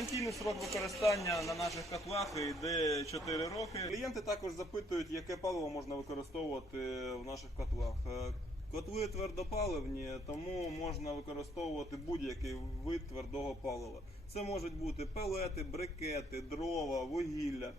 Гарантійний срок використання на наших котлах йде 4 роки. Клієнти також запитують, яке паливо можна використовувати в наших котлах. Е, Котли твердопаливні, тому можна використовувати будь-який вид твердого палива. Це можуть бути пелети, брикети, дрова, вугілля. Е,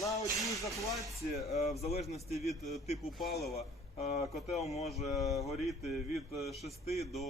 На одній закладці, е, в залежності від типу палива, котел може горіти від 6 до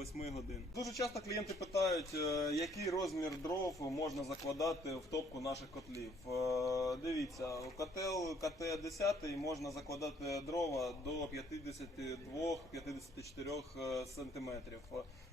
8 годин. Дуже часто клієнти питають, е, який розмір дров можна закладати в топку наших котлів. Е, Дивіться, котел КТ-10 можна закладати дрова до 52-54 сантиметрів.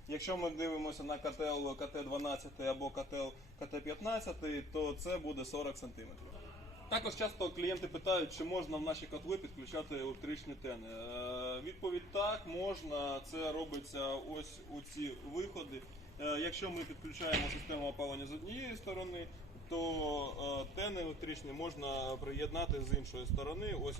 Якщо ми дивимося на котел КТ-12 або котел КТ-15, то це буде 40 сантиметрів. Також часто клієнти питають, чи можна в наші котли підключати електричні тени. Е, Відповідь так, можна. Це робиться ось у ці виходи. Е, Якщо ми підключаємо систему опалення з однієї сторони, то е, тени електричні можна приєднати з іншої сторони. Ось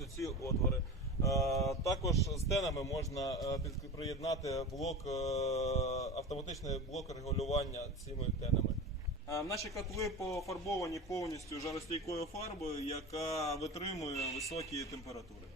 оці отвори. Також з тенами можна приєднати блок автоматичний блок регулювання Наші котли пофарбовані повністю жаростійкою фарбою, яка витримує високі температури.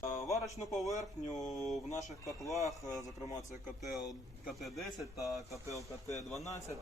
Варочну поверхню в наших котлах, зокрема це котел КТ-10 та котел КТ-12,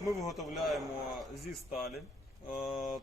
ми виготовляємо зі сталі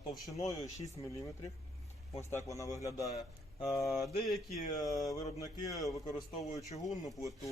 товщиною 6 мм. Ось так вона виглядає. Деякі е, виробники використовують чугунну плиту,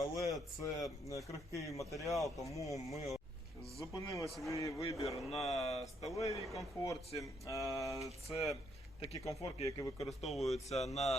але це е, крихкий матеріал, тому ми Зупинили свій вибір на сталевій комфорті. Е, Це такі комфорки, які використовуються на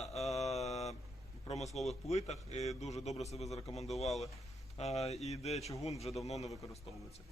е, промислових плитах і дуже добре себе зарекомендували. Е, І де чугун вже давно не використовується.